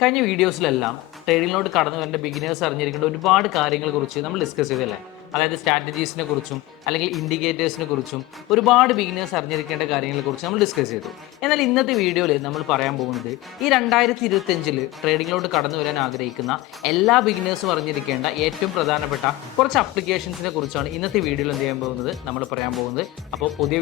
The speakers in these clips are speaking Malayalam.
കഴിഞ്ഞ വീഡിയോസിലെല്ലാം ട്രേഡിങ്ങിലോട്ട് കടന്നു വരേണ്ട ബിഗിനേഴ്സ് അറിഞ്ഞിരിക്കേണ്ട ഒരുപാട് കാര്യങ്ങളെ കുറിച്ച് നമ്മൾ ഡിസ്കസ് ചെയ്തല്ലേ അതായത് സ്ട്രാറ്റജീസിനെ കുറിച്ചും അല്ലെങ്കിൽ ഇൻഡിക്കേറ്റേഴ്സിനെ കുറിച്ചും ഒരുപാട് ബിഗിനേഴ്സ് അറിഞ്ഞിരിക്കേണ്ട കാര്യങ്ങളെ കുറിച്ച് നമ്മൾ ഡിസ്കസ് ചെയ്തു. എന്നാൽ ഇന്നത്തെ വീഡിയോയിൽ നമ്മൾ പറയാൻ പോകുന്നത് ഈ രണ്ടായിരത്തി ഇരുപത്തഞ്ചിൽ ട്രേഡിങ്ങിലോട്ട് കടന്നു വരാൻ ആഗ്രഹിക്കുന്ന എല്ലാ ബിഗിനേഴ്സും അറിഞ്ഞിരിക്കേണ്ട ഏറ്റവും പ്രധാനപ്പെട്ട കുറച്ച് അപ്ലിക്കേഷൻസിനെ കുറിച്ചാണ് ഇന്നത്തെ വീഡിയോയിൽ എന്ത് ചെയ്യാൻ പോകുന്നത്? നമ്മൾ പറയാൻ പോകുന്നത്. അപ്പോൾ പുതിയ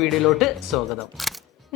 വീഡിയോയിലോട്ട് സ്വാഗതം.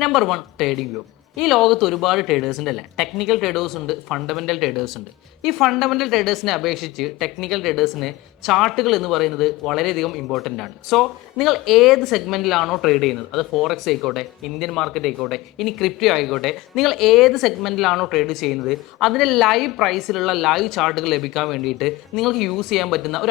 നമ്പർ വൺ ട്രേഡിംഗ് വ്യൂ ഈ ലോകത്ത് ഒരുപാട് ട്രേഡേഴ്സ് ഉണ്ട് അല്ലേ ടെക്നിക്കൽ ട്രേഡേഴ്സ് ഉണ്ട് ഫണ്ടമെന്റൽ ട്രേഡേഴ്സ് ഉണ്ട്. ഈ ഫണ്ടമെന്റൽ ട്രേഡേഴ്സിനെ അപേക്ഷിച്ച് ടെക്നിക്കൽ ട്രേഡേഴ്സിന് ചാർട്ടുകൾ എന്ന് പറയുന്നത് വളരെയധികം ഇമ്പോർട്ടന്റ് ആണ്. സോ നിങ്ങൾ ഏത് സെഗ്മെന്റിലാണോ ട്രേഡ് ചെയ്യുന്നത്? അത് ഫോറക്സ് ആയിക്കോട്ടെ ഇന്ത്യൻ മാർക്കറ്റ് ആയിക്കോട്ടെ ഇനി ക്രിപ്റ്റോ ആയിക്കോട്ടെ നിങ്ങൾ ഏത് സെഗ്മെന്റിലാണോ ട്രേഡ് ചെയ്യുന്നത് അതിന്റെ ലൈവ് പ്രൈസിലുള്ള ലൈവ് ചാർട്ടുകൾ ലഭിക്കാൻ വേണ്ടിയിട്ട് നിങ്ങൾക്ക് യൂസ് ചെയ്യാൻ പറ്റുന്ന ഒരു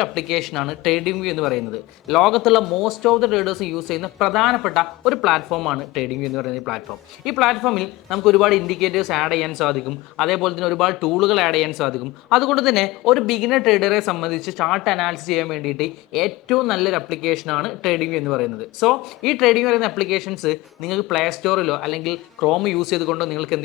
അപ്ലിക്കേഷനാണ് ട്രേഡിംഗ് വ്യൂ എന്ന് പറയുന്നത്. ലോകത്തുള്ള most of the traders use ചെയ്യുന്ന പ്രധാനപ്പെട്ട ഒരു പ്ലാറ്റ്ഫോമാണ് ട്രേഡിംഗ് വ്യൂ എന്ന് പറയുന്ന ഈ പ്ലാറ്റ്ഫോം ഈ പ്ലാറ്റ്ഫോമിൽ നമുക്ക് ഒരുപാട് ഇൻഡിക്കേറ്റേഴ്സ് ആഡ് ചെയ്യാൻ സാധിക്കും. അതേപോലെ തന്നെ ഒരുപാട് ടൂളുകൾ ആഡ് ചെയ്യാൻ സാധിക്കും. അതുകൊണ്ട് തന്നെ ഒരു ബിഗിനർ ട്രേഡറെ സംബന്ധിച്ച് ചാർട്ട് അനാലിസിസ് ചെയ്യാൻ വേണ്ടിയിട്ട് ഏറ്റവും നല്ലൊരു അപ്ലിക്കേഷനാണ് ട്രേഡിംഗ് എന്ന് പറയുന്നത്. സോ ഈ ട്രേഡിംഗ് പറയുന്ന അപ്ലിക്കേഷൻസ് നിങ്ങൾക്ക് പ്ലേ സ്റ്റോറിലോ അല്ലെങ്കിൽ ക്രോം യൂസ് ചെയ്തുകൊണ്ടോ നിങ്ങൾക്ക് എന്ത്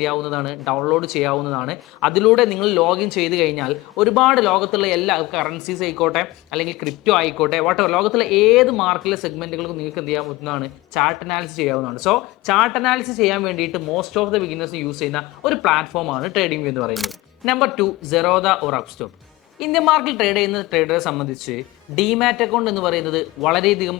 ചെയ്യാവുന്നതാണ്? ഡൗൺലോഡ് ചെയ്യാവുന്നതാണ്. അതിലൂടെ നിങ്ങൾ ലോഗിൻ ചെയ്ത് കഴിഞ്ഞാൽ ഒരുപാട് ലോകത്തുള്ള എല്ലാ കറൻസീസ് ആയിക്കോട്ടെ അല്ലെങ്കിൽ ക്രിപ്റ്റോ ആയിക്കോട്ടെ വാട്ടർ ലോകത്തിലെ ഏത് മാർക്കിലെ സെഗ്മെന്റുകൾക്കും നിങ്ങൾക്ക് എന്ത് ചെയ്യാൻ പറ്റുന്നതാണ് ചാർട്ട് അനാലിസിസ് ചെയ്യാവുന്നതാണ്. സോ ചാർട്ട് അനാലിസിസ് ചെയ്യാൻ വേണ്ടിയിട്ട് most of the beginners use ചെയ്യുന്ന ഒരു പ്ലാറ്റ്ഫോമാണ് ട്രേഡിംഗ് വ്യൂ എന്ന് പറയുന്നത്. Number two Zerodha or Upstox Indian മാർക്കറ്റിൽ ട്രേഡ് ചെയ്യുന്ന ട്രേഡറെ സംബന്ധിച്ച് ഡിമാറ്റ് അക്കൗണ്ട് എന്ന് പറയുന്നത് വളരെയധികം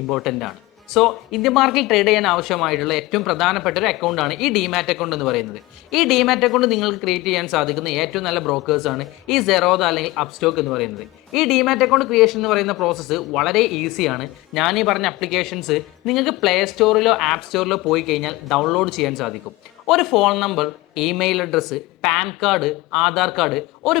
ഇമ്പോർട്ടന്റ് ആണ്. സോ ഇന്ത്യൻ മാർക്കറ്റിൽ ട്രേഡ് ചെയ്യാൻ ആവശ്യമായിട്ടുള്ള ഏറ്റവും പ്രധാനപ്പെട്ട ഒരു അക്കൗണ്ടാണ് ഈ ഡിമാറ്റ് അക്കൗണ്ട് എന്ന് പറയുന്നത്. ഈ ഡിമാറ്റ് അക്കൗണ്ട് നിങ്ങൾക്ക് ക്രിയേറ്റ് ചെയ്യാൻ സാധിക്കുന്ന ഏറ്റവും നല്ല ബ്രോക്കേഴ്സാണ് ഈ സെറോദ അല്ലെങ്കിൽ അപ്സ്റ്റോക്ക് എന്ന് പറയുന്നത്. ഈ ഡിമാറ്റ് അക്കൗണ്ട് ക്രിയേഷൻ എന്ന് പറയുന്ന പ്രോസസ്സ് വളരെ ഈസിയാണ് ഞാൻ ഈ പറഞ്ഞ അപ്ലിക്കേഷൻസ് നിങ്ങൾക്ക് പ്ലേ സ്റ്റോറിലോ ആപ്പ് സ്റ്റോറിലോ പോയി കഴിഞ്ഞാൽ ഡൗൺലോഡ് ചെയ്യാൻ സാധിക്കും. ഒരു phone number email address PAN card Aadhaar card ഒരു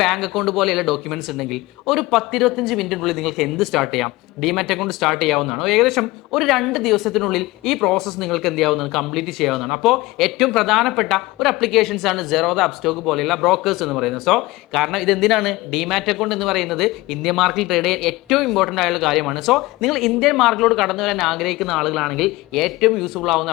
ബാങ്ക് അക്കൗണ്ട് പോലെയുള്ള ഡോക്യുമെന്റ്സ് ഉണ്ടെങ്കിൽ ഒരു പത്തിരുപത്തഞ്ച് മിനിറ്റിനുള്ളിൽ നിങ്ങൾക്ക് എന്ത് സ്റ്റാർട്ട് ചെയ്യാം? ഡിമാറ്റ് അക്കൗണ്ട് സ്റ്റാർട്ട് ചെയ്യാവുന്നതാണ്. ഏകദേശം ഒരു രണ്ട് ദിവസത്തിനുള്ളിൽ ഈ പ്രോസസ്സ് നിങ്ങൾക്ക് എന്ത് ചെയ്യാവുന്നതാണ്? കംപ്ലീറ്റ് ചെയ്യാവുന്നതാണ്. അപ്പോൾ ഏറ്റവും പ്രധാനപ്പെട്ട ഒരു അപ്ലിക്കേഷൻസ് ആണ് ജെറോദ അപ്സ്റ്റോക്ക് പോലെയുള്ള ബ്രോക്കേഴ്സ് എന്ന് പറയുന്നത്. സോ കാരണം ഇത് എന്തിനാണ് ഡിമാറ്റ് അക്കൗണ്ട് എന്ന് പറയുന്നത് ഇന്ത്യൻ മാർക്കിൽ ട്രേഡ് ചെയ്യാൻ ഏറ്റവും ഇമ്പോർട്ടന്റ് ആയുള്ള കാര്യമാണ്. സോ നിങ്ങൾ ഇന്ത്യൻ മാർക്കിലോട് കടന്നു വരാൻ ആഗ്രഹിക്കുന്ന ആളുകളാണെങ്കിൽ ഏറ്റവും യൂസ്ഫുൾ ആവുന്ന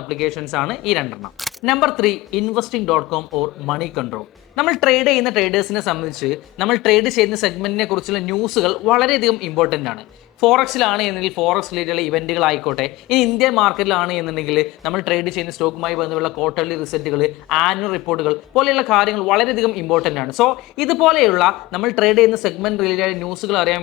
അപ്ലിക്കേഷൻസ് ആണ് ഈ രണ്ടെണ്ണം. Number three investing dot com or money control നമ്മൾ ട്രേഡ് ചെയ്യുന്ന ട്രേഡേഴ്സിനെ സംബന്ധിച്ച് നമ്മൾ ട്രേഡ് ചെയ്യുന്ന സെഗ്മെന്റിനെ കുറിച്ചുള്ള ന്യൂസുകൾ വളരെയധികം ഇമ്പോർട്ടന്റ് ആണ്. ഫോറക്സിലാണ് എന്നുണ്ടെങ്കിൽ ഫോറക്സ് റിലേറ്റഡ് ആയിക്കോട്ടെ. ഇനി ഇന്ത്യൻ മാർക്കറ്റിലാണ് എന്നുണ്ടെങ്കിൽ നമ്മൾ ട്രേഡ് ചെയ്യുന്ന സ്റ്റോക്കുമായി ബന്ധമുള്ള ക്വാർട്ടർലി റിസൾട്ടുകൾ ആനുവൽ റിപ്പോർട്ടുകൾ പോലെയുള്ള കാര്യങ്ങൾ വളരെയധികം ഇമ്പോർട്ടന്റ് ആണ്. സോ ഇതുപോലെയുള്ള നമ്മൾ ട്രേഡ് ചെയ്യുന്ന സെഗ്മെന്റ് റിലേറ്റഡ് ന്യൂസുകൾ അറിയാൻ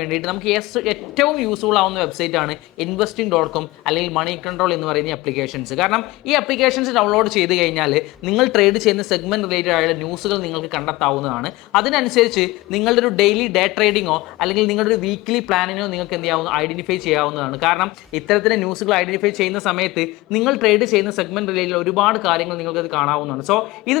വേണ്ടിയിട്ട് നമുക്ക് ഏറ്റവും യൂസ്ഫുൾ ആവുന്ന വെബ്സൈറ്റ് ആണ് ഇൻവെസ്റ്റിംഗ് ഡോട്ട് കോം അല്ലെങ്കിൽ മണി കൺട്രോൾ എന്ന് പറയുന്ന അപ്ലിക്കേഷൻസ് കാരണം ഈ അപ്ലിക്കേഷൻസ് ഡൗൺലോഡ് ചെയ്ത് കഴിഞ്ഞാൽ നിങ്ങൾ ട്രേഡ് ചെയ്യുന്ന സെഗ്മെന്റ് റിലേറ്റഡ് ആയ ന്യൂസുകൾ നിങ്ങൾക്ക് കണ്ടെത്താവുന്നതാണ്. അതിനനുസരിച്ച് നിങ്ങളുടെ ഒരു ഡെയിലി ഡേ ട്രേഡിംഗോ അല്ലെങ്കിൽ നിങ്ങളുടെ ഒരു വീക്ക്ലി പ്ലാനിനോ നിങ്ങൾക്ക് എന്ത് ചെയ്യാവുന്ന ഐഡന്റിഫൈ ചെയ്യാവുന്നതാണ്. കാരണം ഇത്തരത്തിലെ ന്യൂസുകൾ ഐഡന്റിഫൈ ചെയ്യുന്ന സമയത്ത് നിങ്ങൾ ട്രേഡ് ചെയ്യുന്ന സെഗ്മെന്റ് റിലേറ്റഡ് ഒരുപാട് കാര്യങ്ങൾ നിങ്ങൾക്ക് അത് കാണാവുന്നതാണ്. സോ ഇത്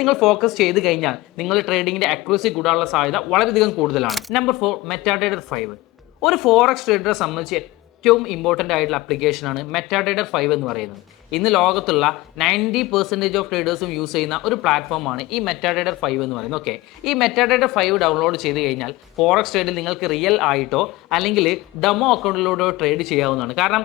നിങ്ങൾ ഫോക്കസ് ചെയ്ത് കഴിഞ്ഞാൽ നിങ്ങളുടെ ട്രേഡിംഗിന്റെ അക്യൂറസി കൂടാനുള്ള സാധ്യത വളരെയധികം കൂടുതലാണ്. നമ്പർ ഫോർ മെറ്റാഡേറ്റർ ഫൈവ് ഒരു ഫോറക്സ് ട്രേഡറെ സംബന്ധിച്ച് ഏറ്റവും ഇമ്പോർട്ടന്റ് ആയിട്ടുള്ള ആപ്ലിക്കേഷനാണ് മെറ്റാഡേറ്റർ ഫൈവ് എന്ന് പറയുന്നത്. ഇന്ന് ലോകത്തുള്ള നയന്റി പെർസെന്റേജ് ഓഫ് ട്രേഡേഴ്സും യൂസ് ചെയ്യുന്ന ഒരു പ്ലാറ്റ്ഫോമാണ് ഈ മെറ്റാഡേറ്റർ ഫൈവ് എന്ന് പറയുന്നത്. ഓക്കെ ഈ മെറ്റാഡേറ്റർ ഫൈവ് ഡൗൺലോഡ് ചെയ്ത് കഴിഞ്ഞാൽ ഫോറക്സ് ട്രേഡിൽ നിങ്ങൾക്ക് റിയൽ ആയിട്ടോ അല്ലെങ്കിൽ ഡെമോ അക്കൗണ്ടിലൂടെയോ ട്രേഡ് ചെയ്യാവുന്നതാണ്. കാരണം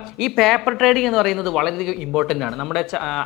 ഈ പേപ്പർ ട്രേഡിംഗ് എന്ന് പറയുന്നത് വളരെയധികം ഇമ്പോർട്ടന്റ് ആണ്. നമ്മുടെ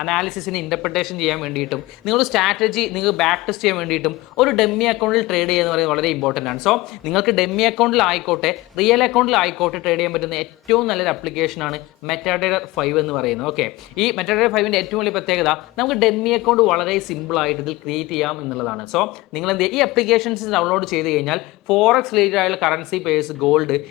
അനാലിസിസിന് ഇന്റർപ്രിട്ടേഷൻ ചെയ്യാൻ വേണ്ടിയിട്ടും നിങ്ങളുടെ സ്ട്രാറ്റജി നിങ്ങൾക്ക് ബാക്ക് ടെസ്റ്റ് ചെയ്യാൻ വേണ്ടിയിട്ടും ഒരു ഡെമ്മി അക്കൗണ്ടിൽ ട്രേഡ് ചെയ്യുക എന്ന് പറയുന്നത് വളരെ ഇമ്പോർട്ടന്റ് ആണ്. സോ നിങ്ങൾക്ക് ഡെമ്മി അക്കൗണ്ടിൽ ആയിക്കോട്ടെ റിയൽ അക്കൗണ്ടിൽ ആയിക്കോട്ടെ ട്രേഡ് ചെയ്യാൻ പറ്റുന്ന ഏറ്റവും നല്ലൊരു അപ്ലിക്കേഷനാണ് മെറ്റാഡേറ്റർ ഫൈവ് എന്ന് പറയുന്നത്. ഓക്കെ ഈ മെറ്റാഡേറ്റർ ഫൈവിന്റെ ഏറ്റവും വലിയ പ്രത്യേകത നമുക്ക് ഡെമ്മി അക്കൗണ്ട് വളരെ സിമ്പിൾ ആയിട്ട് ഇതിൽ ക്രിയേറ്റ് ചെയ്യാം എന്നുള്ളതാണ്. സോ നിങ്ങൾ എന്ത് ഈ അപ്ലിക്കേഷൻസ് ഡൗൺലോഡ് ചെയ്ത് കഴിഞ്ഞാൽ ഫോറക്സ് റിലേറ്റഡ് ആയുള്ള കറൻസി പേഴ്സ് ഗോൾഡ്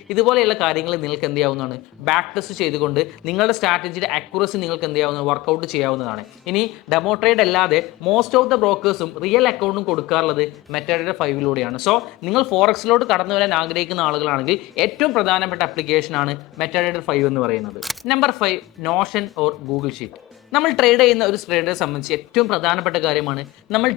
ഇതുപോലെയുള്ള കാര്യങ്ങൾ നിങ്ങൾക്ക് എന്ത് ചെയ്യാവുന്നതാണ്? ബാക്ക് ടെസ്റ്റ് ചെയ്തുകൊണ്ട് നിങ്ങളുടെ സ്ട്രാറ്റജിയുടെ അക്യുറസി നിങ്ങൾക്ക് എന്ത് ചെയ്യാവുന്ന വർക്കൗട്ട് ചെയ്യാവുന്നതാണ്. ഇനി ഡെമോ ട്രേഡ് അല്ലാതെ മോസ്റ്റ് ഓഫ് ദ ബ്രോക്കേഴ്സും റിയൽ അക്കൗണ്ടും കൊടുക്കാറുള്ളത് മെറ്റോഡോ ഫൈവിലൂടെയാണ് സോ നിങ്ങൾ ഫോറക്സിലോട്ട് കടന്നു വരാൻ ആഗ്രഹിക്കുന്ന ആളുകളാണെങ്കിൽ ഏറ്റവും പ്രധാനപ്പെട്ട അപ്ലിക്കേഷനാണ് മെറ്റോഡോ ഫൈവ് എന്ന് പറയുന്നത്. Number five Notion or Google sheet നമ്മൾ ട്രേഡ് ചെയ്യുന്ന ഒരു ട്രേഡറെ സംബന്ധിച്ച് ഏറ്റവും പ്രധാനപ്പെട്ട കാര്യമാണ് നമ്മൾ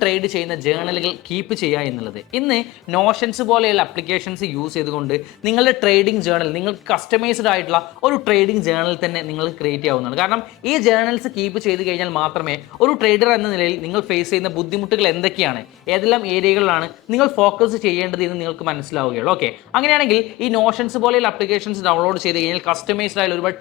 ട്രേഡ് ചെയ്യുന്ന ജേണലുകൾ കീപ്പ് ചെയ്യുക എന്നുള്ളത്. ഇന്ന് നോഷൻസ് പോലെയുള്ള അപ്ലിക്കേഷൻസ് യൂസ് ചെയ്തുകൊണ്ട് നിങ്ങളുടെ ട്രേഡിംഗ് ജേണൽ നിങ്ങൾക്ക് കസ്റ്റമൈസ്ഡ് ആയിട്ടുള്ള ഒരു ട്രേഡിംഗ് ജേണൽ തന്നെ നിങ്ങൾ ക്രിയേറ്റ് ചെയ്യാവുന്നതാണ്. കാരണം ഈ ജേണൽസ് കീപ്പ് ചെയ്ത് കഴിഞ്ഞാൽ മാത്രമേ ഒരു ട്രേഡർ എന്ന നിലയിൽ നിങ്ങൾ ഫേസ് ചെയ്യുന്ന ബുദ്ധിമുട്ടുകൾ എന്തൊക്കെയാണ് ഏതെല്ലാം ഏരിയകളിലാണ് നിങ്ങൾ ഫോക്കസ് ചെയ്യേണ്ടത് എന്ന് നിങ്ങൾക്ക് മനസ്സിലാവുകയുള്ളൂ. ഓക്കെ അങ്ങനെയാണെങ്കിൽ ഈ നോഷൻസ് പോലെയുള്ള അപ്ലിക്കേഷൻസ് ഡൗൺലോഡ് ചെയ്ത് കഴിഞ്ഞാൽ കസ്റ്റമൈസ്ഡ് ആയിട്ടുള്ള ഒരുപാട്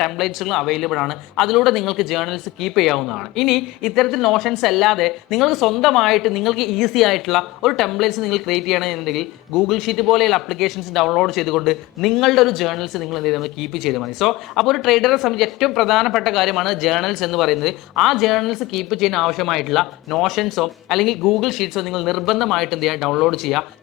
ടെംപ്ലേറ്റ്സുകളും അവൈലബിൾ ആണ്. അതിലൂടെ നിങ്ങൾക്ക് ജേണൽസ് കീപ്പ് കീപ്പ് ചെയ്യാവുന്നതാണ്. ഇനി ഇത്തരത്തിൽ നോഷൻസ് അല്ലാതെ നിങ്ങൾക്ക് സ്വന്തമായിട്ട് നിങ്ങൾക്ക് ഈസി ആയിട്ടുള്ള ഒരു ടെംപ്ലേറ്റ്സ് നിങ്ങൾ ക്രിയേറ്റ് ചെയ്യണമെന്നുണ്ടെങ്കിൽ ഗൂഗിൾ ഷീറ്റ് പോലെയുള്ള അപ്ലിക്കേഷൻസ് ഡൗൺലോഡ് ചെയ്തുകൊണ്ട് നിങ്ങളുടെ ഒരു ജേർണൽസ് നിങ്ങൾ എന്ത് ചെയ്താൽ കീപ്പ് ചെയ്ത് മതി. സോ അപ്പോൾ ഒരു ട്രേഡറെ സംബന്ധിച്ച് ഏറ്റവും പ്രധാനപ്പെട്ട കാര്യമാണ് ജേർണൽസ് എന്ന് പറയുന്നത്. ആ ജേർണൽസ് കീപ്പ് ചെയ്യാൻ ആവശ്യമായിട്ടുള്ള നോഷൻസോ അല്ലെങ്കിൽ ഗൂഗിൾ ഷീറ്റ്സോ നിങ്ങൾ നിർബന്ധമായിട്ട് എന്ത് ചെയ്യുക? ഡൗൺലോഡ് ചെയ്യുക.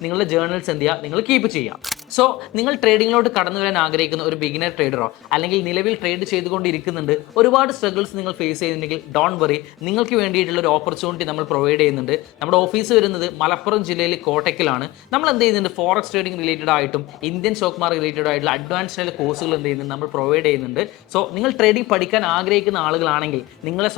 നിങ്ങളുടെ ജേർണൽസ് എന്ത് ചെയ്യുക? നിങ്ങൾ കീപ്പ് ചെയ്യുക. സോ നിങ്ങൾ ട്രേഡിങ്ങിലോട്ട് കടന്നു വരാൻ ആഗ്രഹിക്കുന്ന ഒരു ബിഗിനർ ട്രേഡറോ അല്ലെങ്കിൽ നിലവിൽ ട്രേഡ് ചെയ്തുകൊണ്ടിരിക്കുന്നുണ്ട് ഒരുപാട് സ്ട്രഗിൾസ് നിങ്ങൾ ഫേസ് ചെയ്യുന്നുണ്ടെങ്കിൽ ഡോൺ വറി നിങ്ങൾക്ക് വേണ്ടിയിട്ടുള്ള ഒരു ഓപ്പർച്യൂണിറ്റി നമ്മൾ പ്രൊവൈഡ് ചെയ്യുന്നുണ്ട്. നമ്മുടെ ഓഫീസ് വരുന്നത് മലപ്പുറം ജില്ലയിൽ കോട്ടയ്ക്കലാണ്. നമ്മൾ എന്ത് ചെയ്യുന്നുണ്ട്? ഫോറക്സ് ട്രേഡിംഗ് റിലേറ്റഡ് ആയിട്ടും ഇന്ത്യൻ സ്റ്റോക്ക് മാർക്ക് റിലേറ്റഡ് ആയിട്ടുള്ള അഡ്വാൻസ്ഡ് ആയിട്ടുള്ള കോഴ്സുകൾ എന്ത് ചെയ്യുന്നുണ്ട്? നമ്മൾ പ്രൊവൈഡ് ചെയ്യുന്നുണ്ട്. സോ നിങ്ങൾ ട്രേഡിംഗ് പഠിക്കാൻ ആഗ്രഹിക്കുന്ന ആളുകളാണെങ്കിൽ നിങ്ങളെ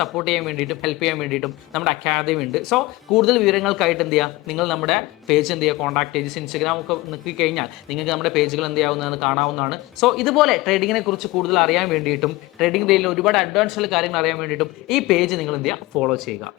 സപ്പോർട്ട് ചെയ്യാൻ വേണ്ടിയിട്ടും ഹെൽപ്പ് ചെയ്യാൻ വേണ്ടിയിട്ടും നമ്മുടെ അക്കാദമി ഉണ്ട്. സോ കൂടുതൽ വിവരങ്ങൾക്കായിട്ട് എന്ത് ചെയ്യുക നിങ്ങൾ നമ്മുടെ പേജ് എന്ത് ചെയ്യുക? കോൺടാക്ട് പേജസ് ഇൻസ്റ്റഗ്രാം ഒക്കെ നോക്കി കഴിഞ്ഞാൽ നിങ്ങൾക്ക് നമ്മുടെ പേജുകൾ എന്ത് ചെയ്യാവുന്നതാണ്? കാണാവുന്നതാണ്. സോ ഇതുപോലെ ട്രേഡിങ്ങിനെ കുറിച്ച് കൂടുതൽ അറിയാൻ വേണ്ടിയിട്ടും ട്രേഡിംഗ് ഡേയിൽ ഒരുപാട് അഡ്വാൻസ്ഡ് കാര്യങ്ങൾ അറിയാൻ വേണ്ടിയിട്ടും ഈ പേജ് നിങ്ങൾ എന്ത് ചെയ്യുക? ഫോളോ ചെയ്യുക.